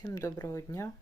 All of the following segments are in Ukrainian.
Всім доброго дня.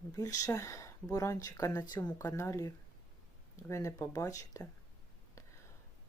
Більше буранчика на цьому каналі ви не побачите,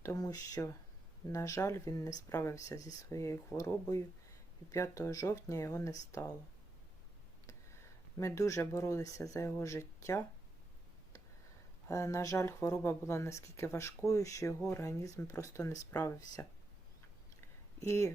тому що, на жаль, він не справився зі своєю хворобою і 5 жовтня його не стало. Ми дуже боролися за його життя, але, на жаль, хвороба була наскільки важкою, що його організм просто не справився. І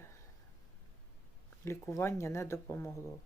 лікування не допомогло.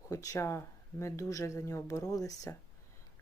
Хоча ми дуже за нього боролися,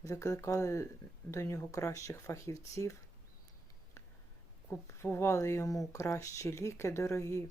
викликали до нього кращих фахівців, купували йому кращі ліки дорогі.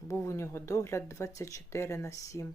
Був у нього догляд 24 на 7,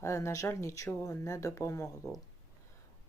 але, на жаль, нічого не допомогло.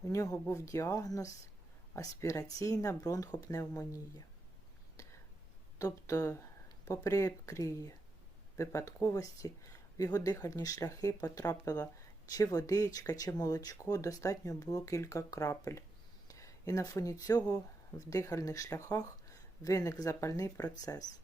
У нього був діагноз аспіраційна бронхопневмонія. Тобто, по прикрій випадковості в його дихальні шляхи потрапила чи водичка, чи молочко, достатньо було кілька крапель. І на фоні цього в дихальних шляхах виник запальний процес,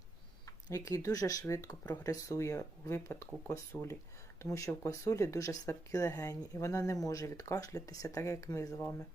який дуже швидко прогресує у випадку косулі, тому що в косулі дуже слабкі легені, і вона не може відкашлятися, так як ми з вами.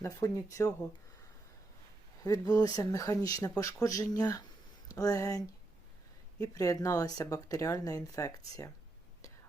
На фоні цього відбулося механічне пошкодження легень і приєдналася бактеріальна інфекція.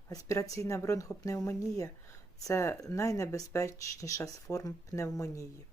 Аспіраційна бронхопневмонія це найнебезпечніша з форм пневмонії.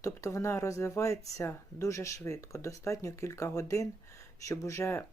Тобто вона розвивається дуже швидко, достатньо кілька годин, щоб уже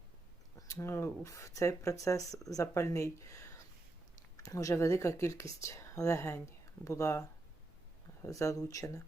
в цей процес запальний, вже велика кількість легень була залучена.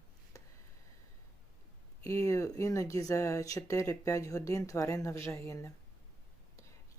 І іноді за 4-5 годин тварина вже гине.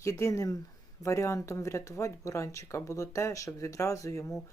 Єдиним варіантом врятувати буранчика було те, щоб відразу йому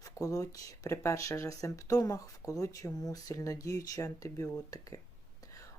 вколоть при перших же симптомах, вколоть йому сильнодіючі антибіотики.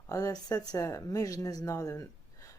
Але все це ми ж не знали,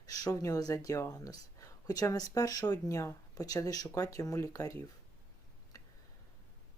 що в нього за діагноз. Хоча ми з першого дня почали шукати йому лікарів.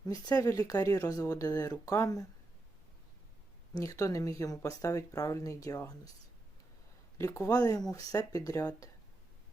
Місцеві лікарі розводили руками, ніхто не міг йому поставити правильний діагноз. Лікували йому все підряд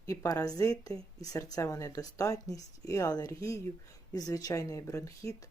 і паразити, і серцеву недостатність, і алергію, і звичайний бронхіт.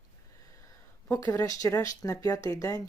Поки, врешті-решт, на п'ятий день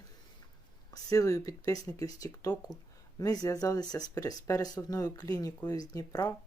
силою підписників з Тіктоку ми зв'язалися з пересувною клінікою з Дніпра,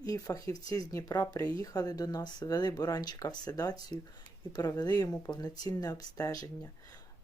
і фахівці з Дніпра приїхали до нас, ввели буранчика в седацію і провели йому повноцінне обстеження.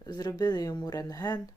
Зробили йому рентген,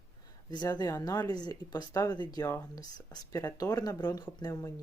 взяли аналізи і поставили діагноз аспіраторна бронхопневмонія.